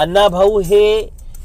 अण्णाभाऊ हे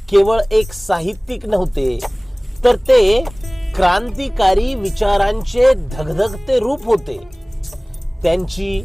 केवळ एक साहित्यिक नव्हते तर ते क्रांतिकारी विचारांचे धगधगते रूप होते. त्यांची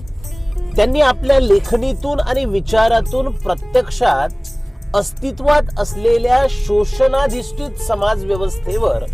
त्यांनी आपल्या लेखणीतून आणि विचारातून प्रत्यक्षात अस्तित्वात असलेल्या शोषणाधिष्ठित समाज व्यवस्थेवर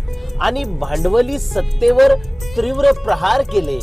आणि भांडवली सत्तेवर तीव्र प्रहार केले.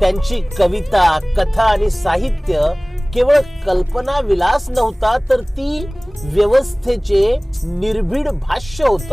त्यांची कविता कथा आणि साहित्य केवळ कल्पना विलास नव्हता तर ती व्यवस्थेचे निर्भीड भाष्य होत.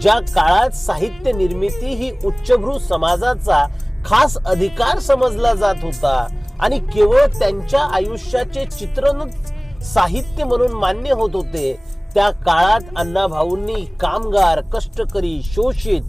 ज्या काळात साहित्य निर्मिती ही उच्चभ्रू समाजाचा खास अधिकार समजला जात होता आणि केवळ त्यांच्या आयुष्याचे चित्रणच साहित्य म्हणून मान्य होत होते त्या काळात अण्णाभाऊंनी कामगार कष्टकरी शोषित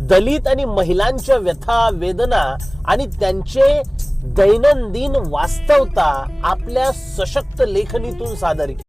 दलित आणि महिलांच्या व्यथा वेदना आणि त्यांचे दैनंदिन वास्तवता आपल्या सशक्त लेखणीतून सादर केली.